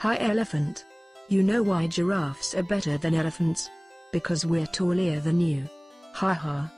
Hi elephant. You know why giraffes are better than elephants? Because we're taller than you. Ha ha.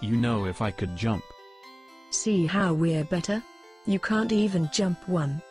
You know if I could jump. See how we're better? You can't even jump one.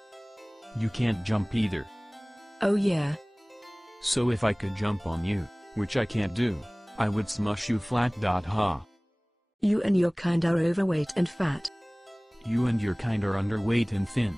You can't jump either. Oh yeah. So if I could jump on you, which I can't do, I would smush you flat. Ha. You and your kind are overweight and fat. You and your kind are underweight and thin.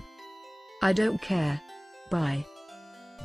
I don't care. Bye.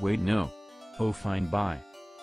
Wait no. Oh fine bye.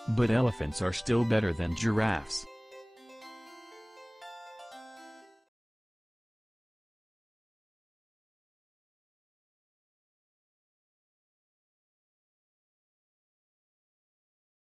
But elephants are still better than giraffes.